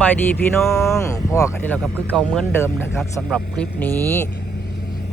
บายดีพี่น้องพ่อกันนี่แหละครับคือเก่าเหมือนเดิมนะครับสำหรับคลิปนี้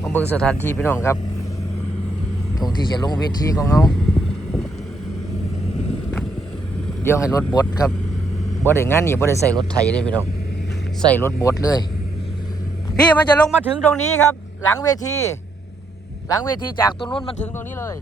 มาเบิ่งสถานที่พี่น้องครับตรงที่จะลงเวทีของเขาเดี๋ยวให้รถบดครับบ่ได้งานนี่บ่ได้ใส่รถไถเลยพี่น้องใส่รถบดเลย พี่มันจะลงมาถึงตรงนี้ครับ หลังเวที หลังเวทีจากตรงนู้นมันถึงตรงนี้เลย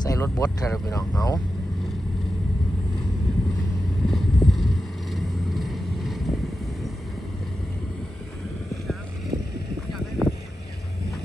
ใส่รถบดเถอะพี่น้องเอา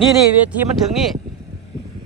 นี่นี่เวทีมันถึงนี่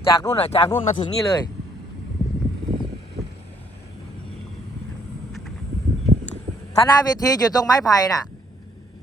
จากนู่นอะ จากนู่นมาถึงนี่เลย ถ้าหน้าเวทีอยู่ตรงไม้ไผ่น่ะ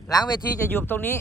หลังเวทีจะอยู่ตรงนี้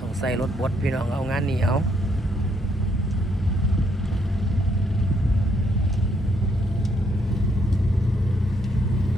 ต้องใส่รถบดพี่น้องเอางานนี้เอา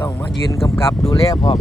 ต้องมายืนกำกับดูแลพร้อม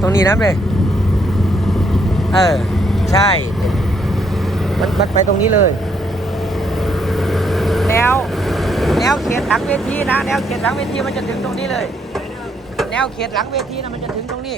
ตรงนี้นะเลยเออ ใช่ มันมันไปตรงนี้เลย แนว แนวเขตหลังเวทีนะ แนวเขตหลังเวทีมันจะถึงตรงนี้เลย แนวเขตหลังเวทีนะมันจะถึงตรงนี้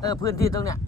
เออพื้นที่ตรงเนี้ย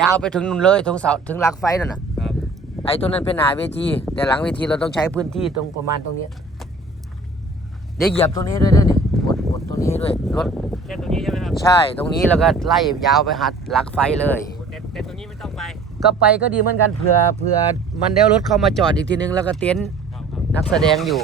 ยาวไปถึงนู่นเลยถึงเสาถึงหลักไฟนั่นน่ะครับไอ้ตรงนั้นเป็นหนาเวที แต่หลังเวทีเราต้องใช้พื้นที่ตรงประมาณตรงเนี้ยเดี๋ยวเหยียบตรงนี้ด้วยด้วยนี่กดกดตรงนี้ให้ด้วยรถแค่ตรงนี้ใช่ไหมครับใช่ตรงนี้แล้วก็ไล่ยาวไปหัดหลักไฟเลยแต่แต่ตรงนี้ไม่ต้องไป ก็ไปก็ดีเหมือนกันเผื่อเผื่อมันเดี๋ยวรถเข้ามาจอดอีกทีนึงแล้วก็เต็นท์ครับครับนักแสดงอยู่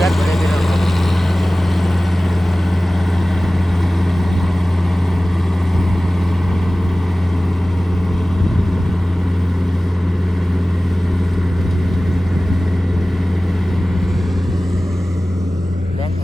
จัดไปเลยพี่น้องครับ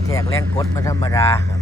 แรกแทกแรงกดมาธรรมดาครับ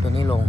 ตัวนี้ลง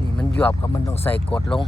นี่มันหยอบครับมันต้องใส่กดลง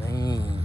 นี่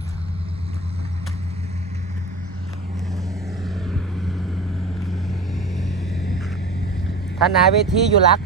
ถ้าหนาเวทีอยู่หลัก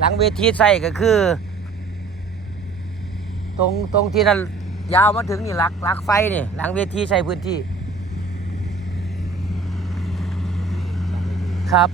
หลังเวทีใส่ก็คือ ตรงตรงที่นั่นยาวมาถึงนี่หลักหลักไฟนี่หลังเวทีใช้พื้นที่ ครับ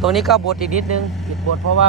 ตรงนี้ก็บดอีกนิดนึงปิดบดเพราะว่า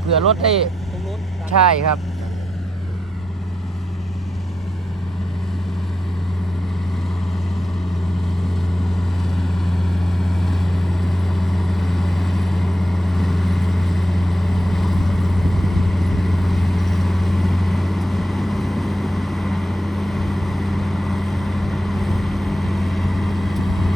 เผื่อรถได้ตรงนู้นใช่ครับ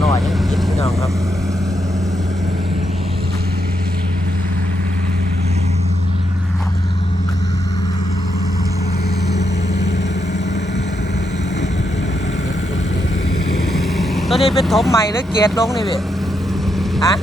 หน่อยยังคิดพี่ น้องครับตัวนี้เป็นถมใหม่หรือเกตลงนี่พี่ฮะ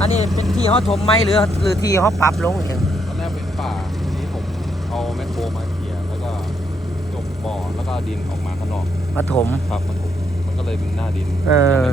อันนี้เป็นที่เขาถมใหม่หรือ หรือที่เขาปรับลงเองตอนแรกเป็นป่าทีนี้ผมเอาแมคโครมาเขี่ยแล้วก็จบบ่อแล้วก็ดินออกมาข้างนอกมาถม ครับมาถูกมันก็เลยเป็นหน้าดิน เออ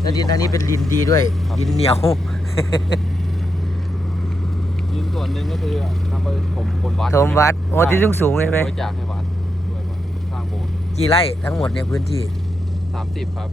แล้วดินอันนี้เป็นดินดีด้วย ครับ ดินเหนียว ดินส่วนหนึ่งก็คือนำไปผมคนวัดถมวัดโอ้ที่สูงสูงๆใช่ไหมไว้จากให้วัดด้วยว่าสร้างโบสถ์กี่ไร่ทั้งหมดในพื้นที่สามสิบครับ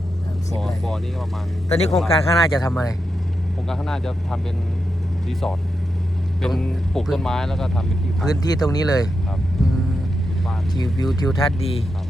30บ่อไร่บ่อนี่ก็ประมาณตอนนี้โครงการข้างหน้าจะทำอะไร โครงการข้างหน้าจะทำเป็นรีสอร์ทเป็นปลูกต้นไม้แล้วก็ทำเป็นที่พักพื้นที่ตรงนี้เลยครับอืมเป็นบ้าน ทิววิวทิวทัศน์ดี ครับ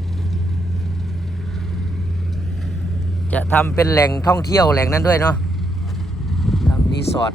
จะทำเป็นแหล่งท่องเที่ยวแหล่งนั้นด้วยเนาะทำรีสอร์ท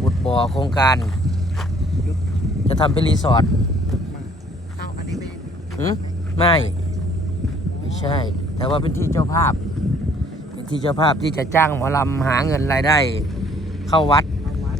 ขุดบ่อโครงการ จะทำเป็นรีสอร์ทเอาอันนี้ไม่หืมไม่ไม่ใช่ แต่ว่าเป็นที่เจ้าภาพ เป็นที่เจ้าภาพที่จะจ้างหมอลำหาเงินรายได้ เข้าวัดเอาวัด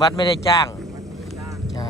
วัดไม่ได้จ้างวัดจ้างใช่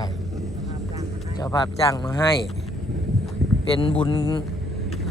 ภาพจ้างมาให้เจ้าภาพจ้างมาให้ เป็นบุญ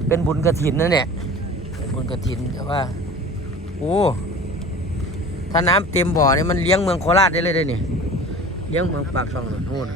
เป็นบุญกระถินนั่นเนี่ยเป็นบุญกระถินแต่ว่าโอ้ถ้าน้ำเต็มบ่อนี่มันเลี้ยงเมืองโคราชได้เลยได้นี่เลี้ยงเมืองปากช่องนู่น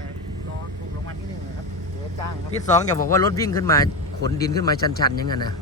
รอถูกรางวัลที่หนึ่งนะครับเดี๋ยวจ้างครับที่สองจะบอกว่ารถวิ่งขึ้นมาขนดินขึ้นมาชันๆอยังไงนะ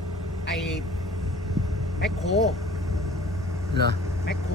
ไอแมคโครเหรอแมคโคร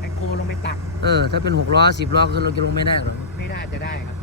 แมคโครลงไปตักเออถ้าเป็นหกล้อสิบล้อคือเราจะลงไม่ได้หรอไม่ได้จะได้ครับ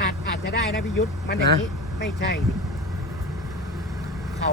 อาจอาจจะได้นะพี่ยุทธมันอย่างนี้ไม่ใช่สิ เขา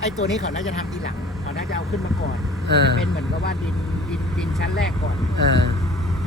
ไอตัวนี้เขาน่าจะทำทีหลังเขาน่าจะเอาขึ้นมาก่อนเออเป็นเหมือนกับว่าดินดินดินชั้นแรกก่อนเออ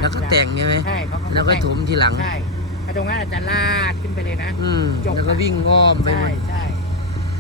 แล้วก็แต่งใช่ไหมใช่เขาก็แล้วก็ต่งถมทีหลัง ใช่ไอ้ตรงนั้นอาจจะลาดขึ้นไปเลยนะ อืมจบ แล้วก็วิ่งอ้อมไปใช่หมดใช่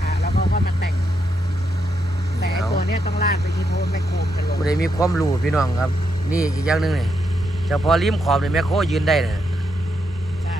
อ่าแล้วเขาก็มาแต่ง แต่ไอ้ตัวเนี้ยต้องลาดไปที่โพนแมคโครจะลงผู้ใดมีความรู้พี่น้องครับ นี่อีกอย่างหนึ่งเนี่ยเฉพาะริมขอบเนี่ยแม่โคยืนได้เนี่ยใช่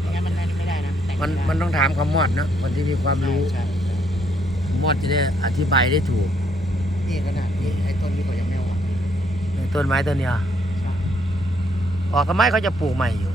ไม่งั้นมันไม่ได้นะแต่งมันไได้มันต้องถามคำมอดเนอะคนที่มีความรู้ ใช่ใช่ มอดจะได้อธิบายได้ถูกนี่ขนาดนี้ไอ้ต้นนี้เขายังไม่เอาออกต้นไม้ต้นเนี้ยใช่ออกทำไมเขาจะปลูกใหม่อยู่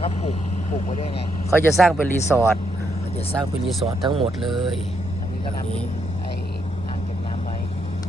แล้วปลูกปลูกไว้ได้ไงเขาจะสร้างเป็นรีสอร์ทเขาจะสร้างเป็นรีสอร์ททั้งหมดเลย อันนี้ก็อันนี้ทำไอ้อ่างเก็บน้ำไว้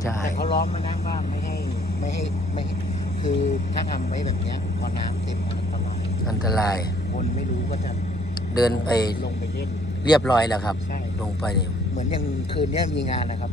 ใช่แต่เขาล้อมมานะว่าไม่ให้ไม่ให้ไม่ให้คือถ้าทำไว้แบบเนี้ยพอน้ำเต็มมันอันตรายอันตรายคนไม่รู้ก็จะ เดินไปลงไปเล่นเรียบร้อยแล้วครับ ใช่ลงไปเนี่ยเหมือนอย่างคืนเนี้ยมีงานนะครับ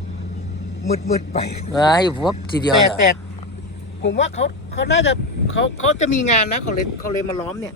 มืดมืดๆไปเอ้ยวับทีเดียวแต่เหรอแต่ผมว่าเขาเขาน่าจะเขาเขาจะมีงานนะเขาเลยเขาเลยมาล้อมเนี่ย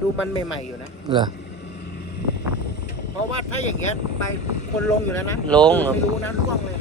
ดูมันใหม่ ๆอยู่นะ เหรอ เพราะว่าถ้าอย่างเงี้ยไปคนลงอยู่แล้วนะลง ไม่รู้นะล่วงเลย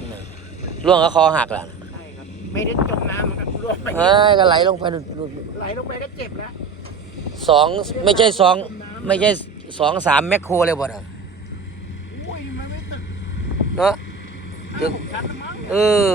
ล่วงก็คอหักล่ะใช่ครับ ไม่ได้จมน้ำนะครับล่วงไปเอ้ยก็ไหลลงไปนู่นนู่นไหลลงไปก็เจ็บแล้วสองไม่ใช่สองจน้ำไม่ใช่ สองสามแมคโครเลยบ่นะอุ้ยมันไม่ตึกเนาะห้าหกชั้นละมั้งเออ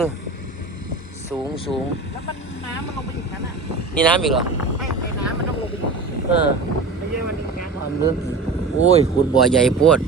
สูงสูงแล้วมันน้ำมันลงไปอีกชั้นอะมีน้ำอีกเหรอไม่ไอ้น้ำมันต้องลงไปอีกเออไม่ใช่วันนี้งานความลึกโอ้ยขุดบ่อใหญ่โพด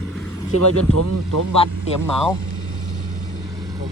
คิดว่าจนถมถมวัดเตรียมเหมาผม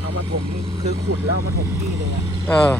เอามาถมคือขุดแล้วเอามาถมที่เลยอะเออ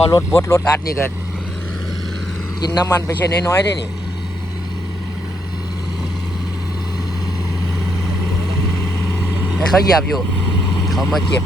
พาะรถบดรถอัดนี่ก็กินน้ำมันไปใช่น้อยๆได้นี่ให้เขาเหยียบอยู่ เขามาเก็บ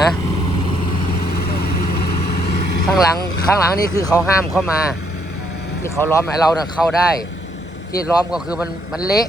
ฮะข้างหลังข้างหลังนี่คือเขาห้ามเข้ามา ที่เขาล้อมไอ้เราเน่ะเข้าได้ ที่ล้อมก็คือมันมันเละ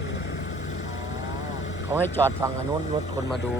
เขาให้จอดฝั่งอนนุนรถคนมาดู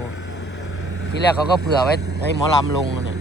ทีแรกเขาก็เผื่อไว้ให้หมอลำลงน่ะเนี่ย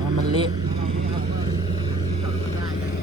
ว่ามันเละ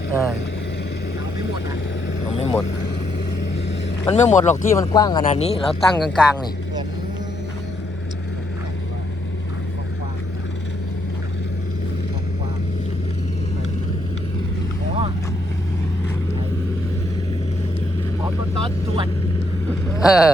เออเอาไม่หมดอะมันไม่หมด มันไม่หมดหรอกที่มันกว้างขนาดนี้ เราตั้งกลางๆนี่เหมือนกว้างๆกว้างๆอ๋ออ๋อตอนตอนสวนเออ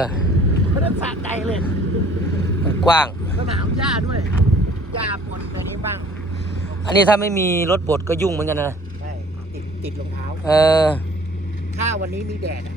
ไม่ได้สะใจเลย มันกว้าง สนามหญ้าด้วยหญ้าปนตัวนี้บ้าง อันนี้ถ้าไม่มีรถบดก็ยุ่งเหมือนกันนะ ใช่ ติดติดรองเท้า เออ ถ้าวันนี้มีแดดอะ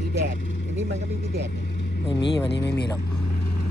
มีแดด อันนี้มันก็ไม่มีแดดนี่ไม่มีวันนี้ไม่มีหรอก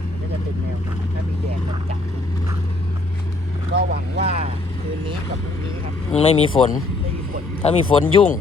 มันก็จะเป็นแนว ถ้ามีแดดมันจัดก็หวังว่าคืนนี้กับพรุ่งนี้ครับไม่มีฝน ไม่มีฝนถ้ามีฝนยุ่ง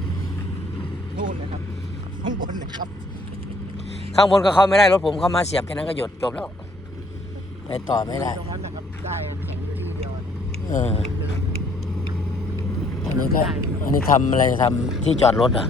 นู่นนะครับข้างบนนะครับ ข้างบนก็เข้าไม่ได้รถผมเข้ามาเสียบแค่นั้นก็หยดจบแล้ว ไปต่อไม่ได้ ตรงนั้นนะครับได้แข็งอยู่ที่เดียวเอออันนี้ก็ อันนี้ทำอะไรทำที่จอดรถอะ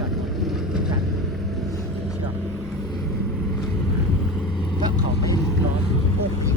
ถ้าเขาไม่ร้อนพวกที่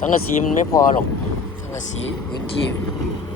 สังกะสีมันไม่พอหรอก สังกะสีพื้นที่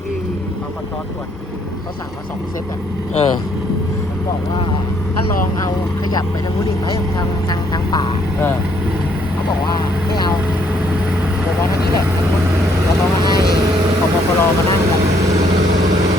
ที่อบตตรวจเขาสั่งมาสองเซตอะเออ ผมบอกว่าถ้าลองเอาขยับไปทางนู้นอีกไหมทางทางทางป่าเออเขาบอกว่าไม่เอา ผมว่าแค่นี้แหละแล้วเขาก็ให้ของบกรมานั่งกัน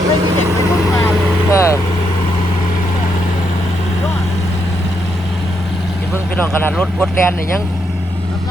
ไม่มีเด็กคนมาเลยเออเพิ่งไปลองขนาดรถรถแดนเนี่ยยัง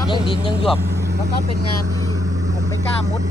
ยังดินยังหยวบแล้วก็เป็นงานที่ผมไม่กล้ามุด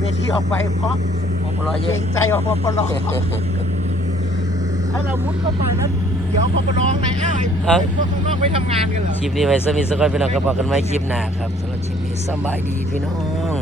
เวทีออกไปเพราะผมรอเยอะใจออกมาปลอถ้าเรามุดเข้าไปนั้น ดี๋ยวอปปลข้างในอ้าวไอ้เอ้าไอ้พวกข้างนอกไม่ทำงานกันเหรอ คลิปนี้ไว้สมิสก่อนพี่น้องก็บอกกันไว้คลิปหน้าครับสำหรับคลิปนี้สำบายดีพี่น้อง